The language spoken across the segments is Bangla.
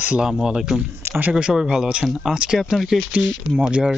আসসালামু আলাইকুম। আশা করি সবাই ভালো আছেন। আজকে আপনাদেরকে একটি মজার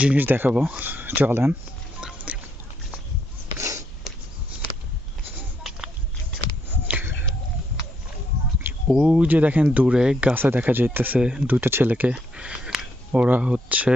জিনিস দেখাবো। চলেন। ওই যে দেখেন দূরে গাছে দেখা যাইতেছে দুইটা ছেলেকে। ওরা হচ্ছে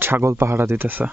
ছাগল পাহারা দিতেছে।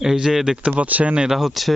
এই যে দেখতে পাচ্ছেন এরা হচ্ছে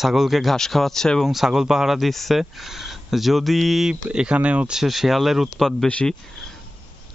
ছাগলকে ঘাস খাওয়াচ্ছে এবং ছাগল পাহারা দিচ্ছে। যদি এখানে হচ্ছে শেয়ালের উৎপাত বেশি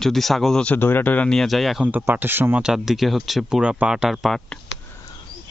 যদি ছাগল হচ্ছে দৈরা টৈরা নিয়ে যায় এখন তো পাটের সময় চারদিকে হচ্ছে পুরা পাট আর পাট।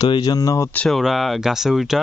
তো এই জন্য হচ্ছে ওরা গাছে উইটা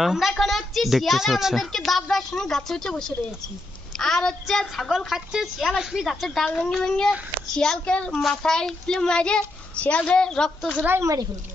দেখতেছে হচ্ছে। আমাদেরকে দাবড়ার সময় গাছে উঠে বসে রয়েছি। আর হচ্ছে ছাগল খাচ্ছে শিয়াল আসলে গাছের ডাল ভেঙে ভেঙে শিয়ালকে মাথায় মেরে শিয়ালকে রক্ত জোড়ায় মেরে ফেলবে।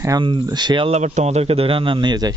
এখন শেয়াল আবার তোমাদেরকে ধরে না নিয়ে যায়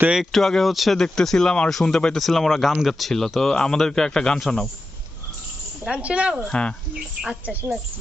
তো একটু আগে হচ্ছে দেখতেছিলাম আর শুনতে পাইতেছিলাম ওরা গান গাচ্ছিল তো আমাদেরকে একটা গান শোনাও। গান শোনাবো? হ্যাঁ। আচ্ছা শোনাচ্ছি।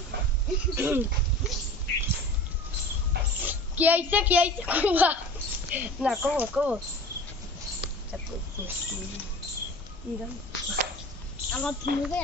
কি আইছে কি আইছে? কুবা না কব কব আমার থুমবে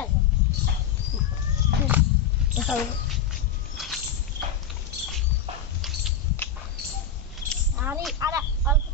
আরে আরে অল্প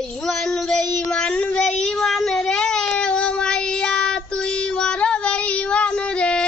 বেঈমান বেঈমান বেঈমান রে ও মাইয়া তুই মর বেঈমান রে।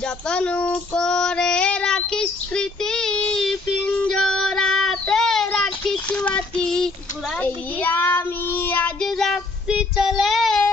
যতন করে রাখিস স্মৃতি পিঞ্জরাতে রাখিস বাতি এই আমি আজ যাচ্ছি চলে।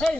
হয়ে।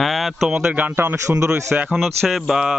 হ্যাঁ তোমাদের গানটা অনেক সুন্দর হয়েছে এখন হচ্ছে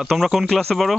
তোমরা কোন ক্লাসে পড়ো?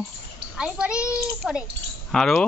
আমি পড়ি পড়ে আরও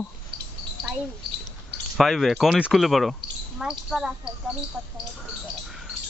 ফাইভে কোন স্কুলে পড়ো?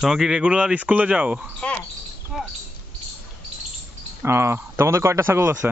তোমরা কি রেগুলার স্কুলে যাও? হ্যাঁ। হ্যাঁ। তোমাদের কয়টা ছাগল আছে?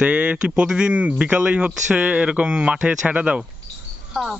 তে কি প্রতিদিন বিকালেই হচ্ছে এরকম মাঠে ছেড়ে দাও? হ্যাঁ।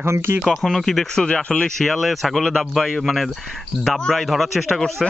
এখন কি কখনো কি দেখছ যে আসলে শিয়ালে, ছাগলে দাব্বাই মানে দাবড়াই ধরার চেষ্টা করছে?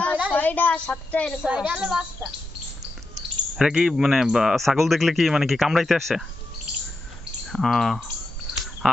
এটা কি মানে ছাগল দেখলে কি মানে কি কামড়াইতে আসে?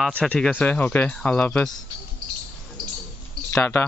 আচ্ছা ঠিক আছে, ওকে, আল্লাহ হাফেজ। টাটা।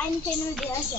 আইন দিয়ে আজু